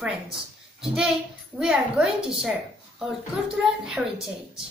friends. Today we are going to share our cultural heritage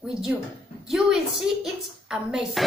with you. You will see it's amazing.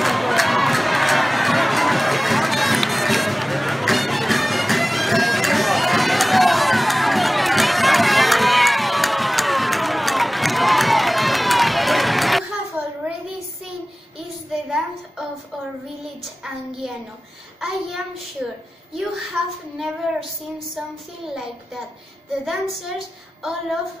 The dance of our village Anguiano. I am sure you have never seen something like that. The dancers, all of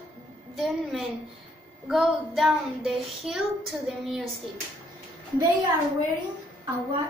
them men, go down the hill to the music. They are wearing a,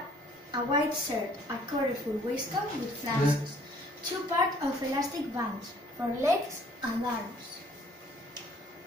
a white shirt, a colorful waistcoat with flashes, two parts of elastic bands for legs and arms,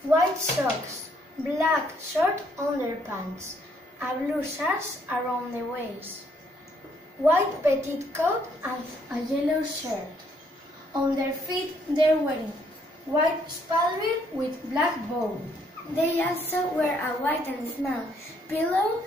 white socks, black short underpants, a blue sash around the waist, white petticoat and a yellow shirt. On their feet they're wearing white spadrille with black bow. They also wear a white and small pillow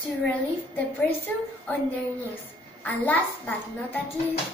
to relieve the pressure on their knees. And last but not at least,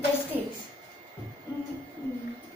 the sticks.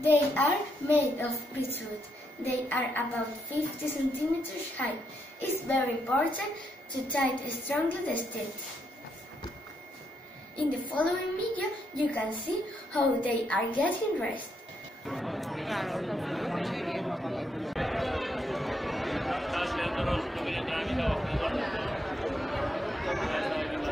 They are made of beechwood. They are about 50 centimeters high. It's very important to tie strongly the sticks. In the following video, you can see how they are getting dressed.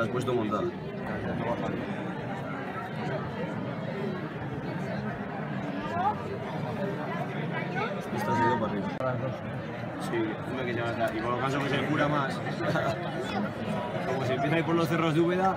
Has puesto montada. Esta ha sido para arriba. Sí, hombre que se va a estar. Y por lo caso que se cura más. Como se empieza a ir por los cerros de Úbeda.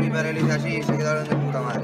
Ayer con mi padre le hice así y se quedaron de puta madre.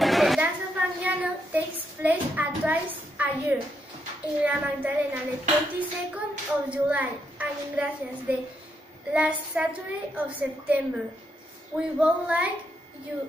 The dance of takes place at twice a year, in La Magdalena the 22nd of July and in Gracias the last Saturday of September. We would like you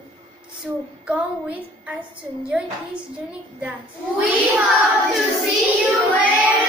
to come with us to enjoy this unique dance. We hope to see you soon.